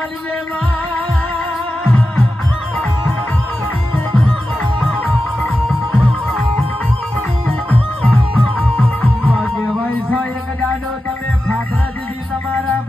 મારી બેમાં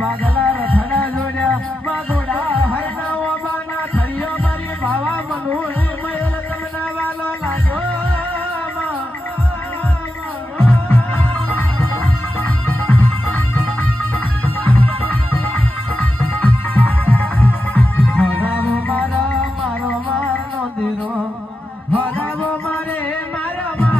ભાગલા રથડા જોડ્યા માં ઘોડા થરિયો મારી ભાવા મનોર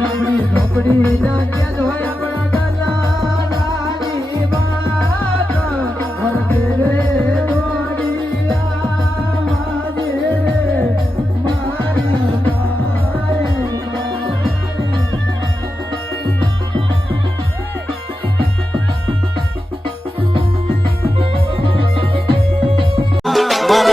આપણી ઝોપડી ના ક્યાં